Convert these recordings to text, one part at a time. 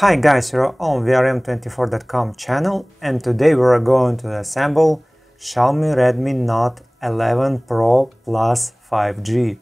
Hi guys, you're on VRM24.com channel and today we're going to assemble Xiaomi Redmi Note 11 Pro Plus 5G.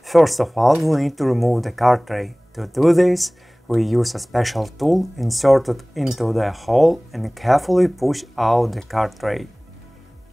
First of all, we need to remove the card tray. To do this, we use a special tool inserted into the hole and carefully push out the card tray.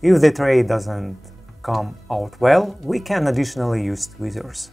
If the tray doesn't come out well, we can additionally use tweezers.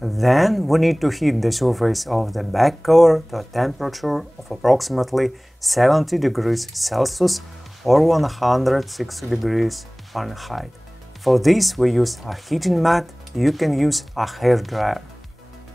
Then we need to heat the surface of the back cover to a temperature of approximately 70 degrees Celsius or 160 degrees Fahrenheit. For this we use a heating mat, you can use a hair dryer.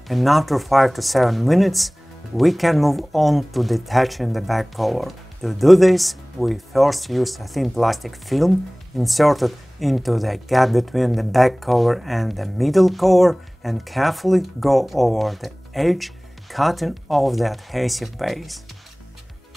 And after 5 to 7 minutes we can move on to detaching the back cover. To do this, we first use a thin plastic film inserted into the gap between the back cover and the middle cover and carefully go over the edge, cutting off the adhesive base.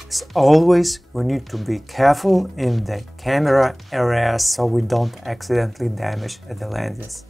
As always, we need to be careful in the camera area so we don't accidentally damage the lenses.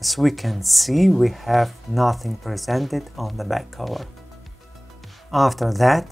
As we can see, we have nothing presented on the back cover. After that,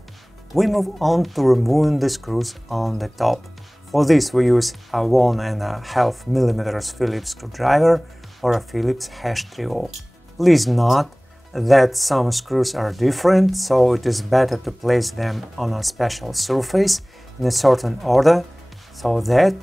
we move on to removing the screws on the top. For this we use a 1.5 mm Phillips screwdriver or a Phillips H3O. Please note that some screws are different, so it is better to place them on a special surface in a certain order so that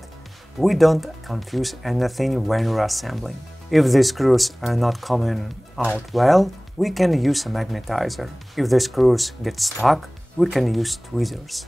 we don't confuse anything when reassembling. If the screws are not coming out well, we can use a magnetizer. If the screws get stuck, we can use tweezers.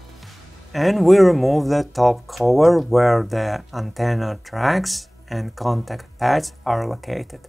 And we remove the top cover where the antenna tracks and contact pads are located.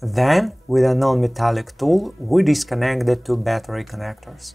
Then, with a non-metallic tool, we disconnect the two battery connectors.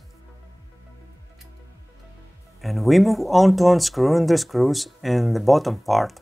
And we move on to unscrewing the screws in the bottom part.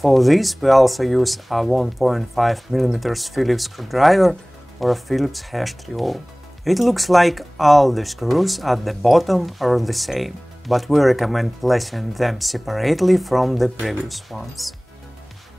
For this we also use a 1.5mm Phillips screwdriver or a Phillips H3O. It looks like all the screws at the bottom are the same, but we recommend placing them separately from the previous ones.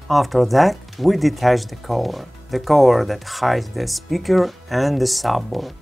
After that, we detach the cover, the cover that hides the speaker and the subboard.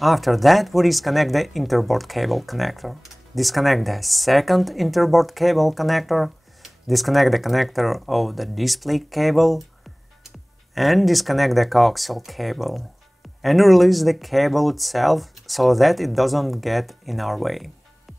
After that, we disconnect the interboard cable connector. Disconnect the second interboard cable connector, disconnect the connector of the display cable, and disconnect the coaxial cable. And release the cable itself so that it doesn't get in our way.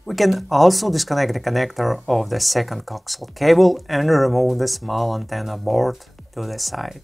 We can also disconnect the connector of the second coaxial cable and remove the small antenna board to the side.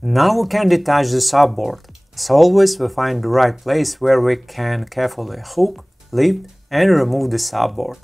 Now we can detach the subboard. As always, we find the right place where we can carefully hook, lift and remove the subboard.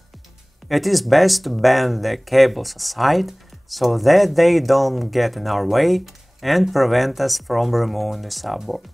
It is best to bend the cables aside so that they don't get in our way and prevent us from removing the subboard.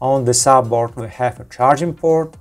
On the subboard we have a charging port,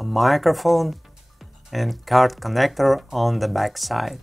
a microphone and card connector on the back side.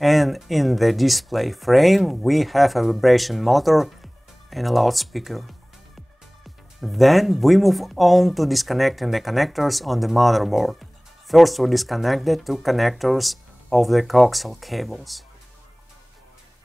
And in the display frame we have a vibration motor and a loudspeaker. Then we move on to disconnecting the connectors on the motherboard. First we disconnect the two connectors of the coaxial cables.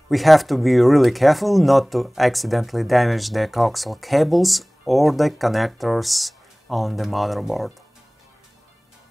We have to be really careful not to accidentally damage the coaxial cables or the connectors on the motherboard.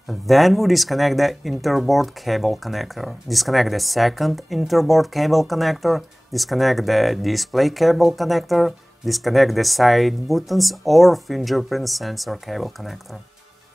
Then we disconnect the interboard cable connector, disconnect the second interboard cable connector, disconnect the display cable connector, disconnect the side buttons or fingerprint sensor cable connector.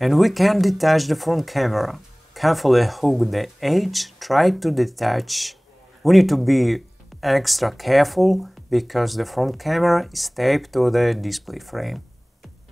And we can detach the front camera. Carefully hook the edge, try to detach. We need to be extra careful because the front camera is taped to the display frame.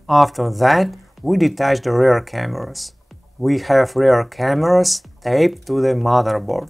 After that, we detach the rear cameras we have rear cameras taped to the motherboard.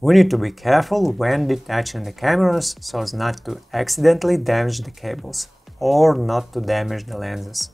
We need to be careful when detaching the cameras so as not to accidentally damage the cables or not to damage the lenses.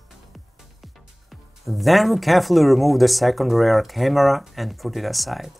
Then we carefully remove the second rear camera and put it aside.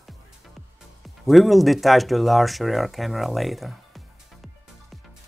We will detach the large rear camera later.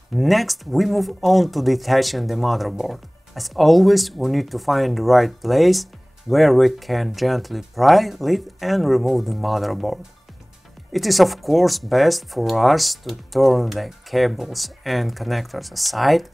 Next, we move on to detaching the motherboard. As always, we need to find the right place where we can gently pry, lift and remove the motherboard. It is of course best for us to turn the cables and connectors aside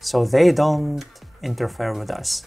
so they don't interfere with us.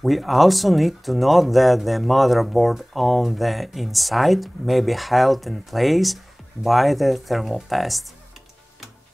We also need to note that the motherboard on the inside may be held in place by the thermal paste.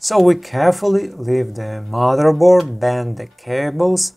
So we carefully leave the motherboard, bend the cables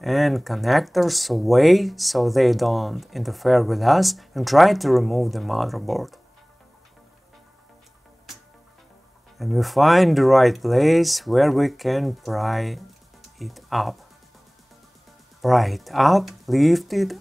and connectors away so they don't interfere with us and try to remove the motherboard. And we find the right place where we can pry it up. Pry it up, lift it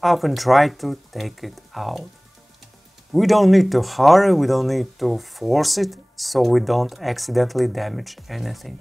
up and try to take it out. We don't need to hurry, we don't need to force it, so we don't accidentally damage anything.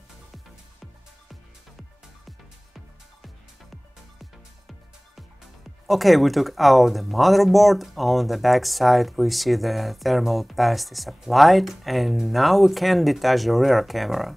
Okay, we took out the motherboard, on the back side we see the thermal paste is applied and now we can detach the rear camera.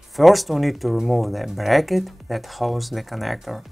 First we need to remove the bracket that holds the connector.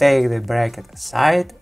Take the bracket aside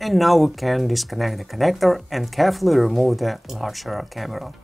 and now we can disconnect the connector and carefully remove the larger camera.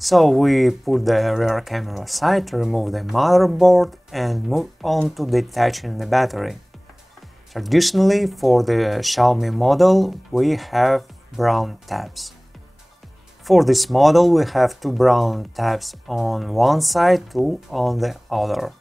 So we put the rear camera aside remove the motherboard and move on to detaching the battery. Traditionally for the Xiaomi model we have brown tabs. For this model we have two brown tabs on one side, two on the other.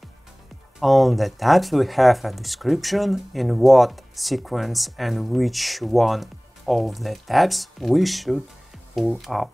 On the tabs we have a description in what sequence and which one of the tabs we should pull up.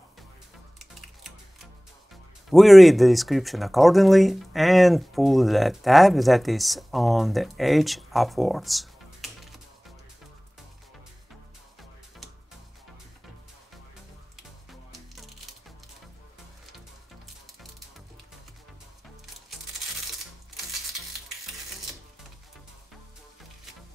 We read the description accordingly and pull the tab that is on the edge upwards.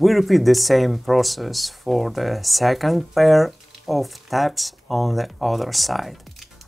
We repeat the same process for the second pair of tabs on the other side.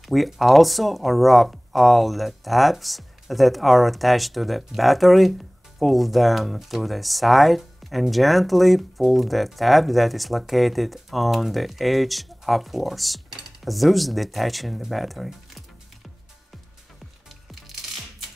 We also wrap all the tabs that are attached to the battery, pull them to the side and gently pull the tab that is located on the edge upwards, thus detaching the battery.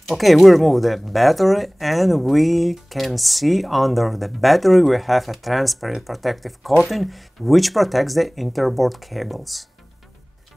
Okay, we remove the battery and we can see under the battery we have a transparent protective coating which protects the interboard cables.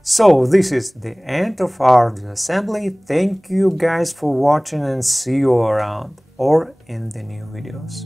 So this is the end of our assembly. Thank you guys for watching and see you around or in the new videos.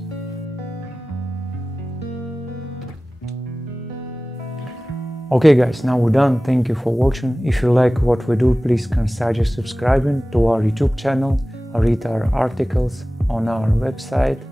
Okay guys, now we're done. Thank you for watching. If you like what we do, please consider subscribing to our YouTube channel, read our articles on our website.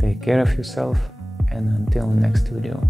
Take care of yourself and until next video.